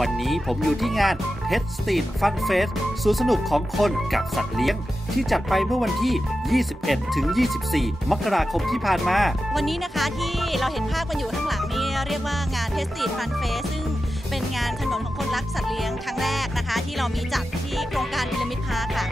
วันนี้ผมอยู่ที่งาน Pet Street Fun Fest สวนสนุกของคนกับสัตว์เลี้ยง ที่จัดไปเมื่อวันที่ 21 ถึง 24 มกราคมที่ผ่านมา วันนี้นะคะที่เราเห็นภาพกันอยู่ข้างหลังนี่เรียกว่างาน Pet Street Fun Fest ซึ่งเป็นงานถนนของคนรักสัตว์เลี้ยงครั้งแรกนะคะ ที่เรามีจัดที่โครงการพิรามิดพาร์คค่ะ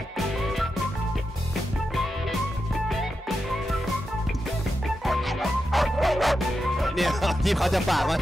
เนี่ยที่เขาจะฝากมา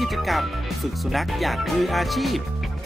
กิจกรรม ฝึกสุนัขอย่างมืออาชีพ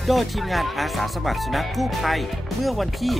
โดยทีมงานอาสาสมัครสุนัขกู้ภัย เมื่อวันที่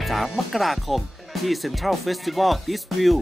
23 มกราคม ที่ Central Festival Eastview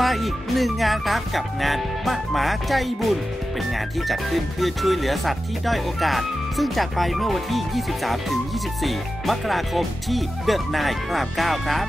มาอีกหนึ่งงานครับกับงานมะหมาใจบุญ เป็นงานที่จัดขึ้นเพื่อช่วยเหลือสัตว์ที่ด้อยโอกาส ซึ่งจากไปเมื่อวันที่ 23 ถึง 24 มกราคมที่เดอะนายพราม9ครับ